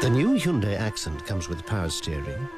The new Hyundai Accent comes with power steering,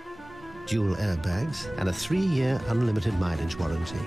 dual airbags, and a three-year unlimited mileage warranty.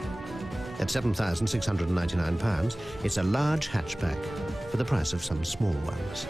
At £7,699, it's a large hatchback for the price of some small ones.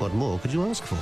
What more could you ask for?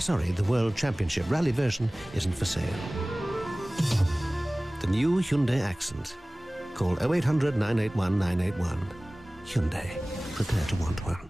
Sorry, the World Championship Rally version isn't for sale. The new Hyundai Accent. Call 0800 981 981. Hyundai. Prepare to want one.